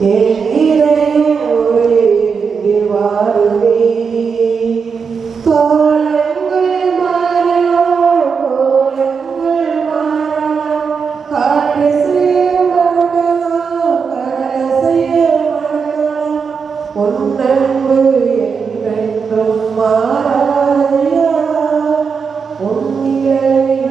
Yeah.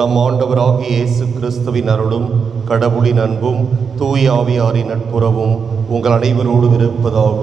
நம் ஆண்டவராகிய இயேசு கிறிஸ்துவின் அருளும் கடவுளின் அன்பும் தூய ஆவியாரின் நட்புறவும் உங்கள் அனைவரோடும் இருப்பதாக.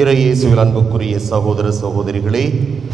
இறை இயேசுவில் அன்புக்குரிய சகோதர சகோதரிகளே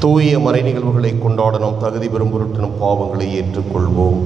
தூய மறை நிகழ்வுகளை கொண்டாட நாம் தகுதி பெறும் பொருட்டு நம் பாவங்களை ஏற்றுக்கொள்வோம்.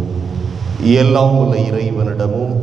எல்லாம் உள்ள இறைவனிடமும்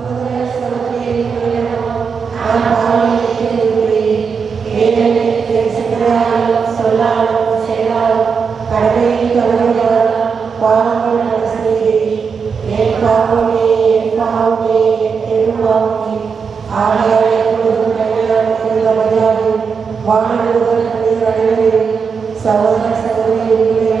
சகோதர சகோதரிகளே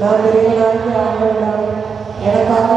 நான் இறைவனாக எனக்காக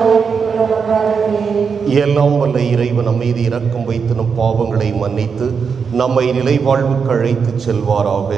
கொண்டாடுகிறேன் எல்லாம் வல்ல இறைவன் அமைதி இரக்கம் வைத்து நம் பாவங்களை மன்னித்து நம்மை நிலை வாழ்வுக்கு அழைத்துச் செல்வாராக.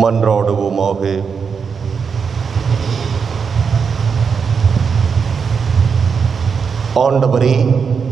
மன்றாடுவோமாக. ஆண்டவரே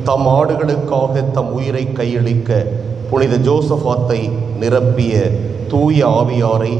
தம் ஆடுகளுக்காக தம் உயிரை கையளிக்க புனித ஜோசபாத்தை நிரப்பிய தூய ஆவியாரை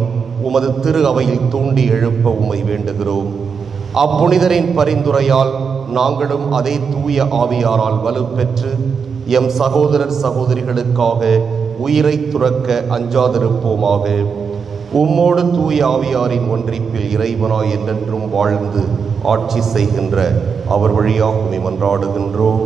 உமது திரு அவையில் தூண்டி எழுப்ப உமை வேண்டுகிறோம். அப்புனிதரின் பரிந்துரையால் நாங்களும் அதே தூய ஆவியாரால் வலுப்பெற்று எம் சகோதரர் சகோதரிகளுக்காக உயிரை துறக்க அஞ்சாதிருப்போமாக. உம்மோடு தூய ஆவியாரின் ஒன்றிப்பில் இறைவனாய் என்றென்றும் வாழ்ந்து ஆட்சி செய்கின்ற அவர் வழியாக உம்மை மன்றாடுகின்றோம்.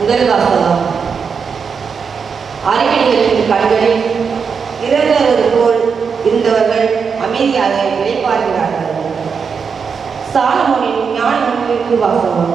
முதல் வாசகம் அறிவியலின் கண்களில் இறந்தவர் போல் இருந்தவர்கள் அமைதியாக இழைப்பார்கள் சாலமோனின் ஞான நூலிற்கு வாசகம்.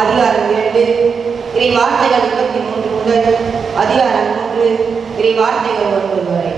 அதிகாரம் இரண்டு இறை வார்த்தைகள் இருபத்தி மூன்று முதல் அதிகாரம் மூன்று இறை வார்த்தைகள் ஒன்பது வரை.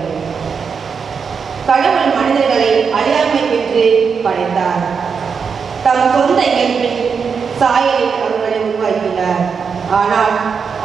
கடவுள் மனிதர்களை அழியாமை பெற்று படைத்தார். தம் சொந்த இயல்பில் சாயலில் அவர்களை உருவாக்கினார். ஆனால்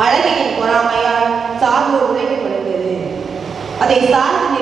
அழகியின் பொறாமையால் சார்பு உழைக்கப்படுகிறது அதை சார்ந்து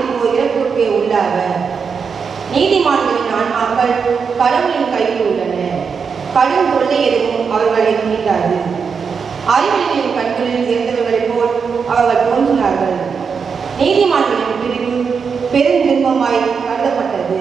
நீதிமான்களின் கடவுளின் கையில் உள்ளன. கடும் பொருளை எதுவும் அவர்களை மீண்டாது அறிவியலின் கண்களில் இருந்தவர்களைப் போல் அவர்கள் தோன்றினார்கள். நீதிமான்களின் பிரிவு பெருந்திருப்பமாய் கருதப்பட்டது.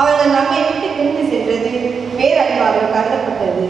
அவர்கள் நம்மை விட்டு பிரிந்து சென்றது பேரழிவாக கருதப்பட்டது.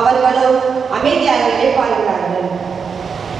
அவர்களோ அமைதியாக இழைப்பார்கள்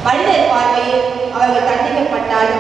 மனிதர் பார்வையில் அவர்கள் தண்டிக்கப்பட்டால்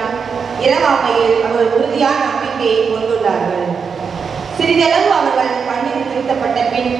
இரவாமையில் அவர் உறுதியான நம்பிக்கையை கொண்டுள்ளார்கள். சிறிதளவு அவர்கள் மண்ணில் திருத்தப்பட்ட பின்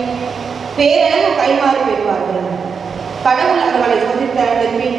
பேரளவு கைமாறு பெறுவார்கள். கடவுள் அவர்களை சந்தித்த பின்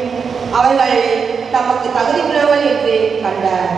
அவர்களை தமக்கு தகுதி உள்ளவர்கள் என்று கண்டார்.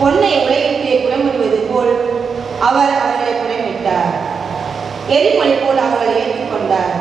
பொன்னை உலகிற்கு புறமிடுவது போல் அவர் அவர்களை புறமிட்டார் எரிமொழி போல் அவர்களை ஏற்றுக்கொண்டார்.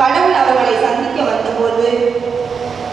கடவுள் அவர்களை சந்திக்க வந்தபோது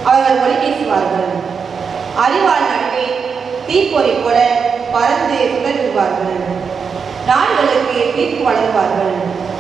அவர்கள் ஒளி பேசுவார்கள் அறிவால் தீப்பொறி போல பறந்து சுழற்றுவார்கள் நாடுகளுக்கு தீர்ப்பு வழங்குவார்கள்.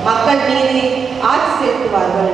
மக்கள் மீது ஆட்சி செலுத்துவார்கள்.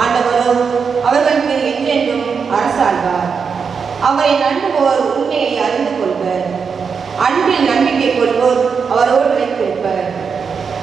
ஆண்டவரோ அவர்கள் மீது என்றென்றும் அரசாழ்வார் அவரை நம்புவோர் உண்மையை அறிந்து கொள்வர். அன்பில் நம்பிக்கை கொள்வோர் அவரோடு வைத்திருப்பர்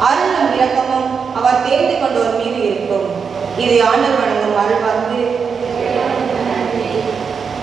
அருளும் இலக்கமும் அவர் தேர்ந்து கொண்டோர் மீது இருக்கும். இது ஆண்டவர் வழங்கும் அருள்வாக்கு.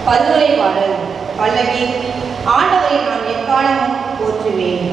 பல்துறை பாடல். பல்லவி ஆண்டவரை நான் எக்காலமும் போற்றுவேன்.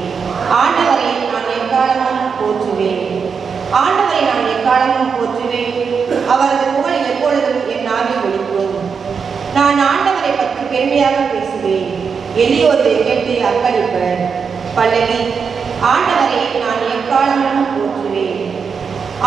ஆண்டவரை நான் எக்காலமும் போற்றுவேன். ஆண்டவரை நான் எக்காலமும் போற்றுவேன். அவரது புகழ் எப்பொழுதும் என் நாவில் ஒழிக்கும் நான் ஆண்டவரை பற்றி பெருமையாக பேசுவேன். எளியோரை கேட்டு அக்களிப்பர் பல்லவி ஆண்டவரை நான் எக்காலமும் போற்றுவேன்.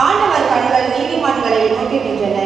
ஆண்டவர் கண்கள் நீதிமான்களை நோக்குகின்றன.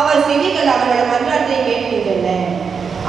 அவர் செவிகள் அவர்கள் மன்றாட்டை கேட்கின்றன.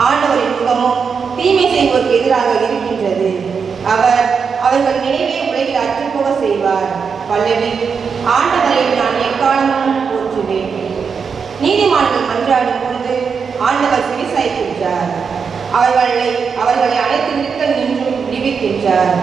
ஆண்டவரின் முகமும் தீமை செய்வோருக்கு எதிராக இருக்கின்றது. அவர் அவர்கள் நினைவே உலகில் அற்றுப்போக செய்வார். பல்லவி ஆண்டவரை நான் எக்காலமும் போற்றுவேன். நீதிமான்கள் மன்றாடும் பொழுது ஆண்டவர் செவிசாய்க்கின்றார் அவர்களை அவர்களை அனைத்து நிற்க நின்றும் விடுவிக்கின்றார்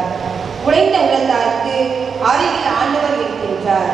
உடைந்த உள்ளத்தாருக்கு அருகில் ஆண்டவர் இருக்கின்றார்.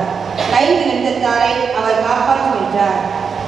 கைந்து நின்றத்தாரை அவர் காப்பாற்றுகின்றார்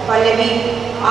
பல்லவி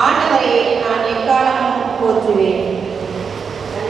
ஆண்டவரை நான் எக்காலமும் போற்றுவேன் அல்லேலூயா அல்லேலூயா அல்லேலூயா அல்லேலூயா அல்லேலூயா அல்லேலூயா அல்லேலூயா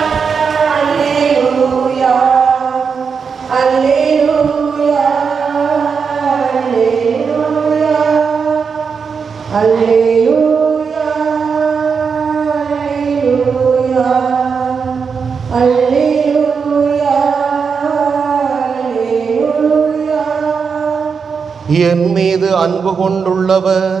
என் மீது அன்பு கொண்டுள்ளவர்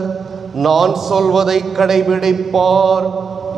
நான் சொல்வதை கடைபிடிப்பார்.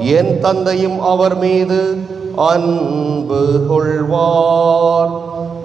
என் தந்தையும் அவர் மீது அன்பு கொள்வார்.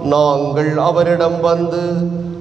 நாங்கள் அவரிடம் வந்து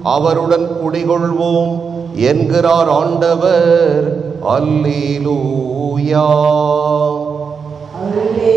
அவருடன் குடிகொள்வோம் என்கிறார் ஆண்டவர். அல்லேலூயா. அல்லேலூயா.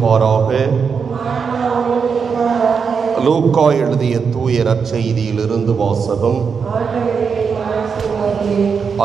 உங்களோடு லூக்கா எழுதிய தூய நற்செய்தியிலிருந்து வாசகம்.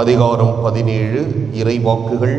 அதிகாரம் பதினேழு இறைவாக்குகள்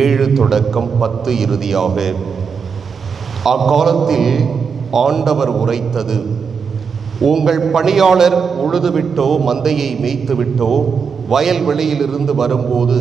ஏழு தொடக்கம் பத்து இறுதியாக. அக்காலத்தில் ஆண்டவர் உரைத்தது உங்கள் பணியாளர் உழுதுவிட்டோ மந்தையை மேய்த்துவிட்டோ வயல்வெளியிலிருந்து வரும்போது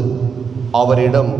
அவரிடம்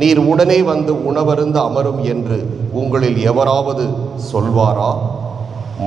நீர் உடனே வந்து உணவருந்து அமரும் என்று உங்களில் எவராவது சொல்வாரா?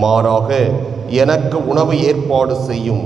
மாறாக எனக்கு உணவு ஏற்பாடு செய்யும்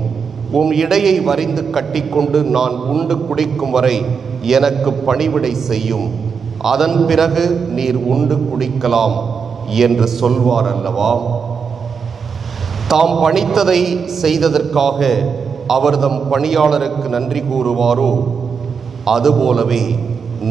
உன் இடையை வரிந்து கட்டிக்கொண்டு நான் உண்டு குடிக்கும் வரை எனக்கு பணிவிடை செய்யும் அதன் பிறகு நீர் உண்டு குடிக்கலாம் என்று சொல்வார் அல்லவா? தாம் பணித்ததை செய்ததற்காக அவர் தம் பணியாளருக்கு நன்றி கூறுவாரோ? அதுபோலவே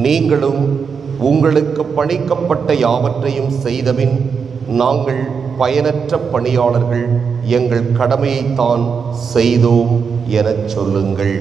நீங்களும் உங்களுக்கு பணிக்கப்பட்ட யாவற்றையும் செய்தபின் நாங்கள் பயனற்ற பணியாளர்கள் எங்கள் கடமையைத்தான் செய்தோம் எனச் சொல்லுங்கள்.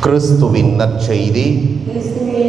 கிறிஸ்துவின் நற்செய்தி. இயேசுவே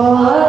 와.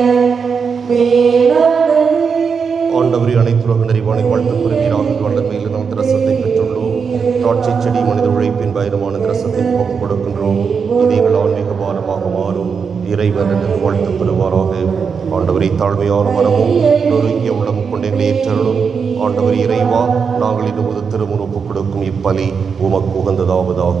எங்களை ஆண்டவர் இறைவா நாங்கள் இன்னும் ஒரு திருமுன் ஒப்புக் கொடுக்கும் இப்பலி உமக்கு உகந்ததாவதாக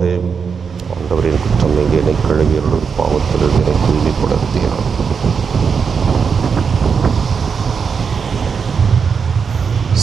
ஆண்டவரின் குற்றம் எங்கே என்னை கழுவியருளும் பாவத்தில் என்னை தூய்மைப்படுத்தினார்.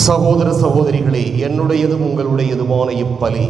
சகோதர சகோதரிகளே என்னுடையதும் உங்களுடையதுமான இப்பலி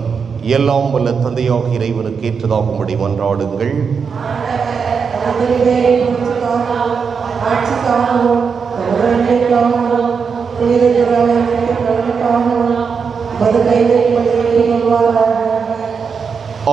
எல்லாம் வல்ல தந்தையாக இறைவனுக்கு ஏற்றதாகும்படி மன்றாடுங்கள்.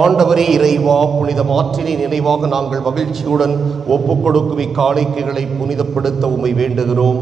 ஆண்டவரே இறைவா புனித மாற்றினை நினைவாக நாங்கள் மகிழ்ச்சியுடன் ஒப்புக் கொடுக்கும் இக்காணிக்கைகளை புனிதப்படுத்த உமை வேண்டுகிறோம்.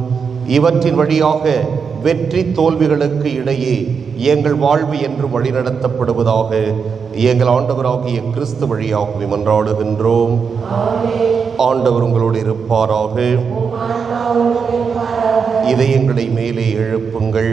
இவற்றின் வழியாக வெற்றி தோல்விகளுக்கு இடையே எங்கள் வாழ்வு என்று வழிநடத்தப்படுவதாக எங்கள் ஆண்டவராகிய கிறிஸ்து வழியாக மன்றாடுகின்றோம் ஆண்டவர் உங்களோடு இருப்பாராக. இதயங்களை மேலே எழுப்புங்கள்.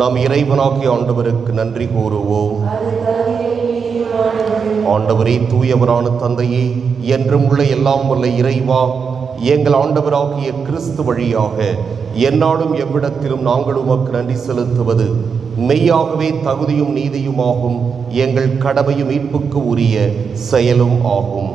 நாம் இறைவனாக்கி ஆண்டவருக்கு நன்றி கூறுவோம். ஆண்டவரே தூயவரான தந்தையே என்றும் உள்ள எல்லாம் உள்ள இறைவா எங்கள் ஆண்டவராகிய கிறிஸ்து வழியாக எந்நாளும் எவ்விடத்திலும் நாங்கள் உமக்கு நன்றி செலுத்துவது மெய்யாகவே தகுதியும் நீதியுமாகும் எங்கள் கடமையும் மீட்புக்கு உரிய செயலும் ஆகும்.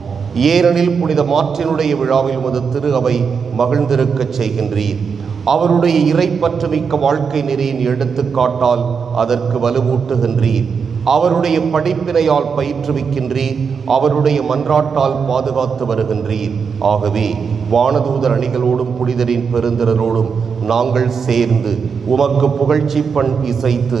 ஏனெனில் புனித மாற்றினுடைய விழாவில் உமது திரு அவை மகிழ்ந்திருக்கச் செய்கின்றீர். அவருடைய இறைப்பற்றுமிக்க வாழ்க்கை நெறியின் எடுத்துக்காட்டால் அதற்கு வலுவூட்டுகின்றீர். அவருடைய படிப்பினையால் பயிற்றுவிக்கின்றீர். அவருடைய மன்றாட்டால் பாதுகாத்து வருகின்றீர். ஆகவே வானதூதர் அணிகளோடும் புனிதரின் பெருந்திரரோடும் நாங்கள் சேர்ந்து உமக்கு புகழ்ச்சி பண் இசைத்து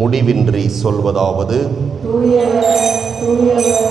முடிவின்றி சொல்வதாவது. தூயவர் தூயவர்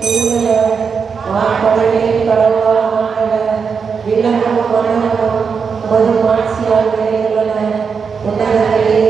தூயவர் உமது மாட்சியால் நிறைந்துள்ளன உன்னதத்திலே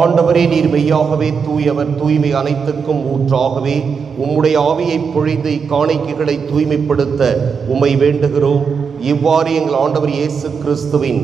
ஆண்டவரே நீர் மெய்யாகவே தூயவர். தூய்மை அனைத்துக்கும் ஊற்றாகவே. உம்முடைய ஆவியை பொழிந்து இக்காணிக்கைகளை தூய்மைப்படுத்த உம்மை வேண்டுகிறோம். இவ்வாறு எங்கள் ஆண்டவர் இயேசு கிறிஸ்துவின்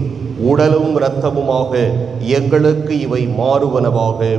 உடலும் இரத்தமுமாக எங்களுக்கு இவை மாறுவனவாக.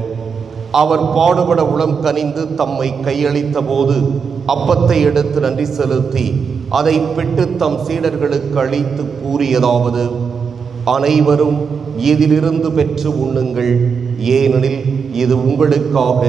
அவர் பாடுபட உளம் கனிந்து தம்மை கையளித்த போது அப்பத்தை எடுத்து நன்றி செலுத்தி அதை பெற்று தம் சீடர்களுக்கு அளித்து கூறியதாவது அனைவரும் இதிலிருந்து பெற்று உண்ணுங்கள் ஏனெனில் இது உங்களுக்காக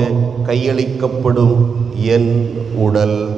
கையளிக்கப்படும் என் உடல்.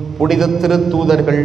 புனித திருத்தூதர்கள்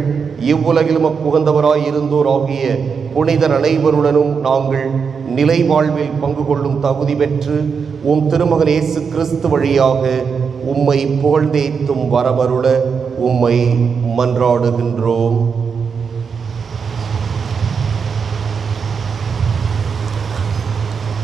இவ்வுலகிலும் அப்புகந்தவராய் இருந்தோர் ஆகிய புனிதர் அனைவருடனும் நாங்கள் நிலை வாழ்வில் பங்கு கொள்ளும் தகுதி பெற்று உம் திருமகன் இயேசு கிறிஸ்து வழியாக உம்மை புகழ்ந்தேத்தும் வரமருள உம்மை மன்றாடுகின்றோம்.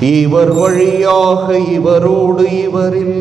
இவர் வழியாக இவரோடு இவரில்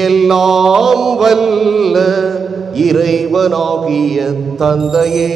எல்லாம் வல்ல இறைவனாகிய தந்தையே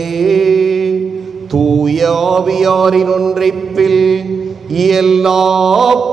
தூய ஆவியாரின் ஒன்றிப்பில் எல்லா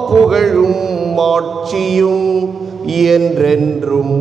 புகழும் மாட்சியும் என்றென்றும்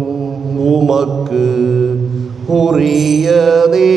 உமக்கு உரியதே.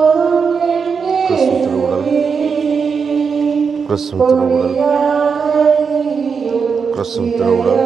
கிறிஸ்துவின் திருவுடல் கிறிஸ்துவின் திருவுடல்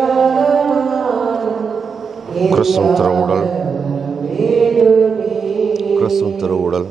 கிறிஸ்துவின் திருவுடல். கிறிஸ்துவின் திருவுடல்.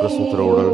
கிறிஸ்துவின் திருவுடல்.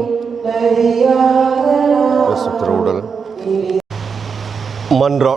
கிறிஸ்துவின் திருவுடல். மன்றா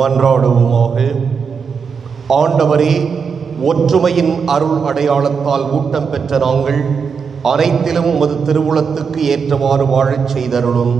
மன்றாடுவோமாக. ஆண்டவரே ஒற்றுமையின் அருள் அடையாளத்தால் ஊட்டம் பெற்ற நாங்கள் அனைத்திலும் உமது திருவுளத்துக்கு ஏற்றவாறு வாழச் செய்தருளும்.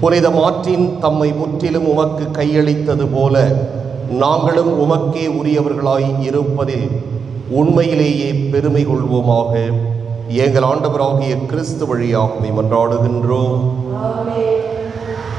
புனித மாற்றின் தம்மை முற்றிலும் உமக்கு கையளித்தது போல நாங்களும் உமக்கே உரியவர்களாய் இருப்பதில் உண்மையிலேயே பெருமை கொள்வோமாக. எங்கள் ஆண்டவராகிய கிறிஸ்து வழியாகவே மன்றாடுகின்றோம்.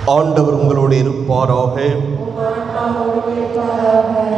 ஆண்டவர் உங்களோடு இருப்பாராக.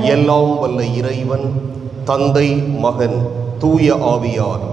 எல்லாம் வல்ல இறைவன் தந்தை மகன் தூய ஆவியார்.